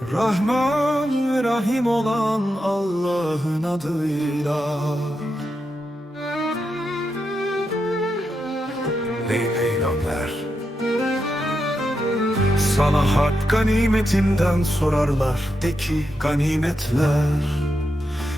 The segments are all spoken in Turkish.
Rahman ve Rahim olan Allah'ın adıyla. Ey peygamber Sana hak ganimetinden sorarlar. De ki ganimetler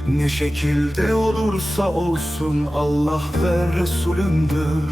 Ne şekilde olursa olsun Allah ve Resulündür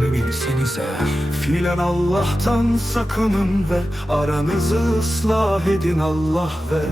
Müminseniz eğer. Filan Allah'tan sakının ve Aranızı ıslah edin Allah ve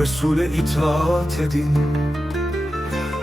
Resul'e itaat edin.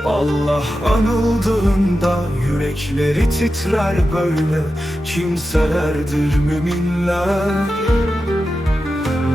Allah anıldığında yürekleri titrer böyle Kimselerdir müminler.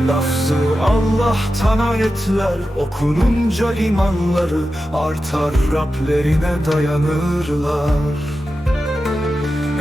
Lafzı Allah'tan ayetler okununca imanları artar Rablerine dayanırlar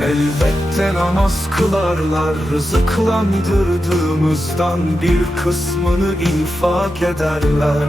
Elbette namaz kılarlar Rızıklandırdığımızdan bir kısmını infak ederler.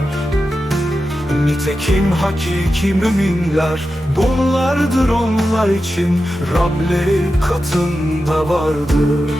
Nitekim hakiki müminler Bunlardır onlar için Rableri katında vardır.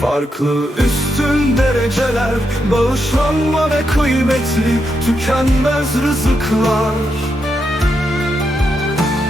Farklı üstün dereceler Bağışlanma ve kıymetli Tükenmez rızıklar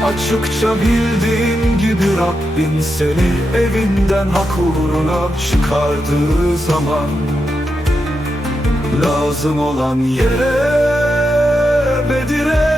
Açıkça bildiğin gibi Rabbin seni evinden hak uğruna çıkardığı zaman Lazım olan yere Bedir'e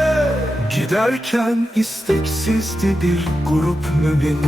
Giderken isteksizdi bir grup mümin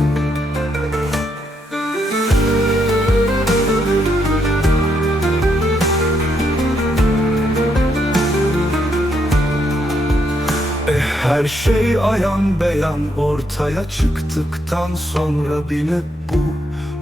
Her şey ayan beyan ortaya çıktıktan sonra bile bu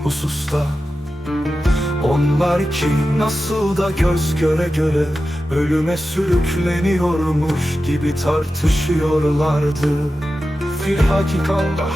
hususta. Onlar ki nasıl da göz göre göre ölüme sürükleniyormuş gibi tartışıyorlardı. Filhakik Allah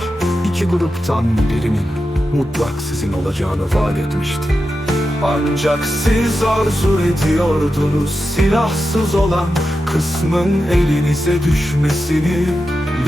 iki gruptan birinin mutlak sizin olacağını vaat etmişti ancak siz arzu ediyordunuz silahsız olan kısmın elinize düşmesini.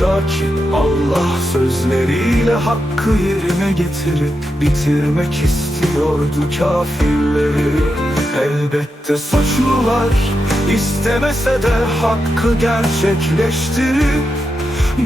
Lakin Allah sözleriyle hakkı yerine getirip bitirmek istiyordu kafirleri. Elbette suçlular istemese de hakkı gerçekleştirip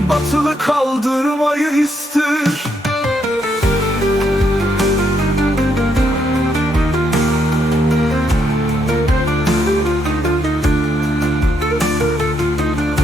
Batılı kaldırmayı ister